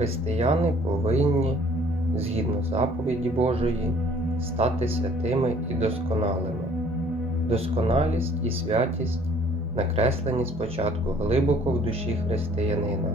Християни повинні, згідно заповіді Божої, стати святими і досконалими. Досконалість і святість накреслені спочатку глибоко в душі християнина,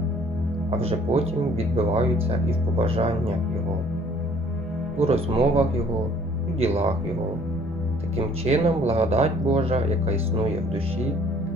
а вже потім відбиваються і в побажаннях Його, у розмовах Його, у ділах Його. Таким чином, благодать Божа, яка існує в душі,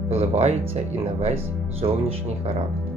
виливається і на весь зовнішній характер.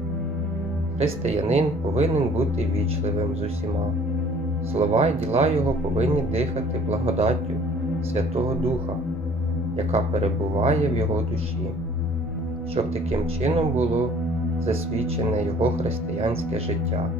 Християнин повинен бути вічливим з усіма. Слова і діла його повинні дихати благодаттю Святого Духа, яка перебуває в його душі, щоб таким чином було засвідчене його християнське життя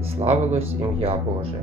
і славилось ім'я Боже.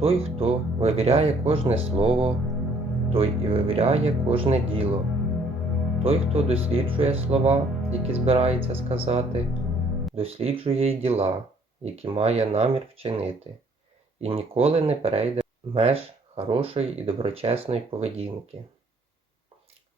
Той, хто вивіряє кожне слово, той і вивіряє кожне діло. Той, хто досліджує слова, які збирається сказати, досліджує й діла, які має намір вчинити, і ніколи не перейде меж хорошої і доброчесної поведінки.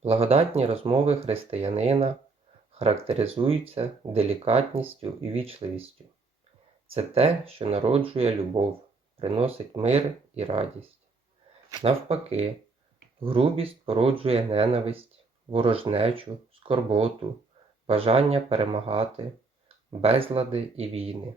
Благодатні розмови християнина характеризуються делікатністю і вічливістю. Це те, що народжує любов, приносить мир і радість. Навпаки, грубість породжує ненависть, ворожнечу, скорботу, бажання перемагати, безлади і війни.